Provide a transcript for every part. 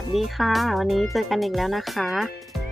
วัสดีค่ะ วันนี้เจอกันอีกแล้วนะคะ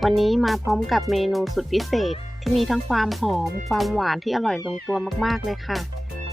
วันนี้มาพร้อมกับเมนูสุดพิเศษที่มีทั้งความหอม ความหวานที่อร่อยลงตัวมากๆเลยค่ะ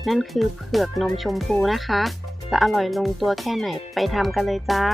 นั่นคือเผือกนมชมพูนะคะ จะอร่อยลงตัวแค่ไหนไปทำกันเลยจ้า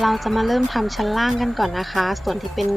เราจะมาเริ่มทำชั้นล่างกันก่อนนะคะ ส่วนที่เป็น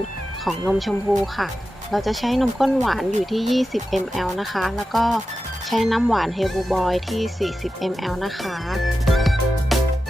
ของนมชมพูค่ะ เราจะใช้นมข้นหวานอยู่ที่ 20 ml นะคะ แล้วก็ใช้น้ำหวานเฮลบูบอยที่ 40 ml นะคะ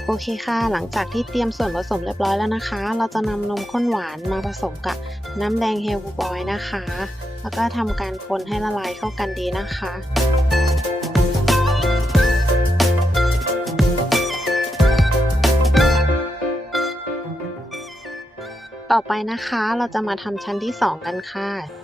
โอเคค่ะ หลังจากที่เตรียมส่วนผสมเรียบร้อยแล้วนะคะ เราจะนำนมข้นหวานมาผสมกับน้ำแดงเฮลบูบอยนะคะ แล้วก็ทำการคนให้ละลายเข้ากันดีนะคะต่อไปนะคะเราจะมาทำชั้นที่ 2 กันค่ะ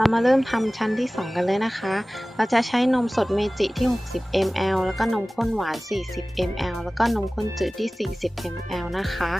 เรามาเริ่มทำชั้นที่ 2 กันเลยนะคะ เราจะใช้นมสดเมจิที่ 60 ml แล้วก็นมข้นหวาน 40 ml แล้วก็นมข้นจืดที่ 40 ml นะคะ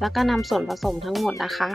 แล้วก็นำส่วนผสมทั้งหมดนะคะ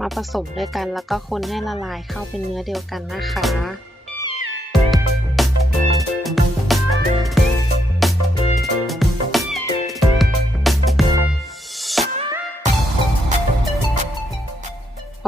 มาผสมด้วยกันแล้วก็คนให้ละลายเข้าเป็นเนื้อเดียวกันนะคะ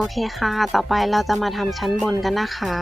โอเคค่ะ ต่อไปเราจะมาทำชั้นบนกันนะคะ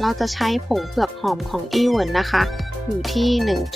เราจะใช้ผงเผือกหอมของอีเวิร์นนะคะ อยู่ที่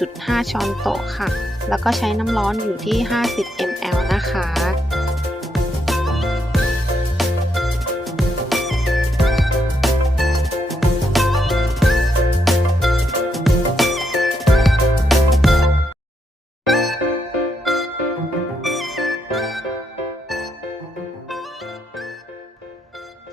1.5 ช้อนโต๊ะค่ะ แล้วก็ใช้น้ำร้อนอยู่ที่ 50 ml นะคะ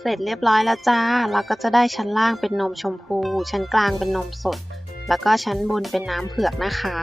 เสร็จเรียบร้อยแล้วจ้า เราก็จะได้ชั้นล่างเป็นนมชมพู ชั้นกลางเป็นนมสด แล้วก็ชั้นบนเป็นน้ำเผือกนะคะ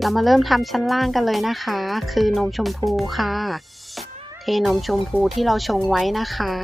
เรามาเริ่มทำชั้นล่างกันเลยนะคะ คือนมชมพูค่ะ เทนมชมพูที่เราชงไว้นะคะ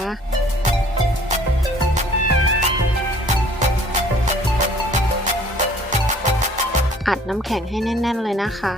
อัดน้ำแข็งให้แน่น ๆ เลยนะคะ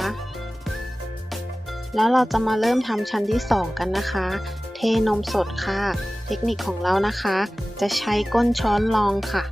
แล้วเราจะมาเริ่มทำชั้นที่ 2 กันนะคะ เทนมสดค่ะ เทคนิคของเรานะคะ จะใช้ก้นช้อนรองค่ะ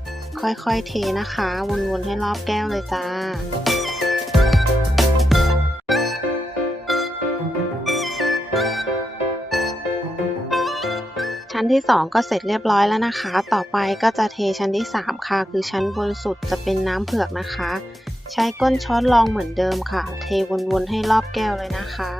ค่อยๆเทนะคะ วนๆให้รอบแก้วเลยจ้าชั้นที่ 2 ก็เสร็จเรียบร้อยแล้วนะคะ ต่อไปก็จะเทชั้นที่ 3 ค่ะ คือชั้นบนสุดจะเป็นน้ำเผือกนะคะ ใช้ก้นช้อนรองเหมือนเดิมค่ะ เทวนๆให้รอบแก้วเลยนะคะ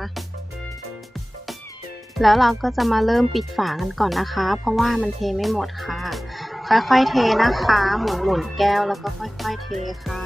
แล้วเราก็จะมาเริ่มปิดฝากันก่อนนะคะ เพราะว่ามันเทไม่หมดค่ะ ค่อยๆเทนะคะ หมุนๆแก้วแล้วก็ค่อยๆเทค่ะ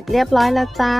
จเรียบร้อยแล้วจ้า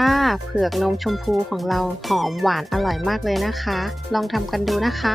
เผือกนมชมพูของเราหอมหวานอร่อยมากเลยนะคะ ลองทำกันดูนะคะ